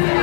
What's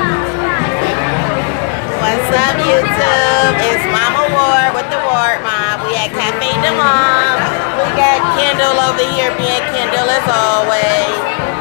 up, YouTube? It's Mama Ward with the Ward Mom. We at Cafe du Monde. We got Kendall over here being Kendall as always.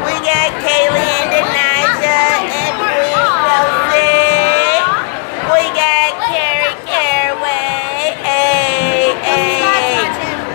We got Kaylee and Denaja and Bree Joseph. We got Carrie Caraway. Hey, hey.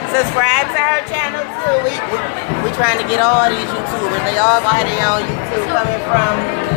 Subscribe to her channel too. We, we, we trying to get all these YouTubers. They all got their own YouTube coming from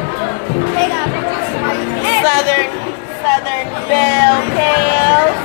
Belle Tales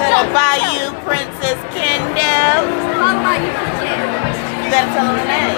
to the Bayou Princess Kendall. You gotta tell them the name.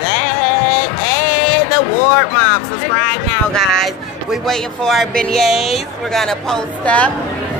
Dang. Hey, the Ward Mob. Subscribe now, guys. We're waiting for our beignets. We're gonna post up.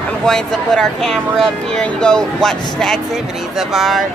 I'm going to put our camera up here and you go watch the activities of our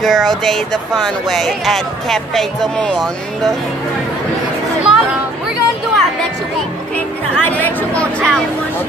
Girl days the Fun Way at Cafe du Monde.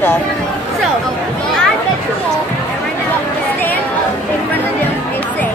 Okay. So, I bet you and right now, stand in front of them and say,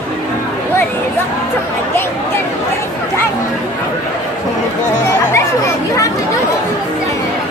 What is up to my gang, gang, gang, gang? I bet you won't. You have to do this.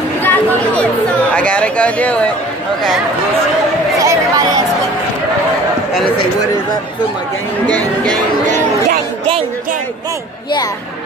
You gotta go do it. So, I gotta go do it. Okay. so everybody else with me. Gotta say what is up to my gang, gang, gang, gang, Gang, gang, gang, gang. Yeah.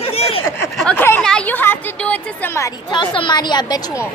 That. Okay, now you have to do it to somebody. Tell Okay. somebody I bet you won't.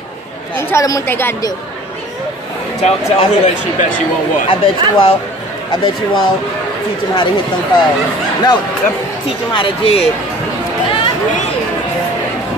And tell them what they gotta do. Tell, tell who Okay. that she bet she won't what. I bet you won't. I bet you won't teach them how to hit them foes. No, teach them how to jig.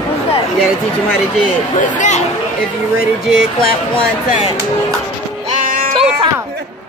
What's that? You gotta teach them how to jig. What's that? If you ready, jig, clap one time. Ah. Two times.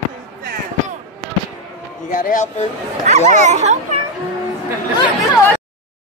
You gotta help her. I You gotta help- help her.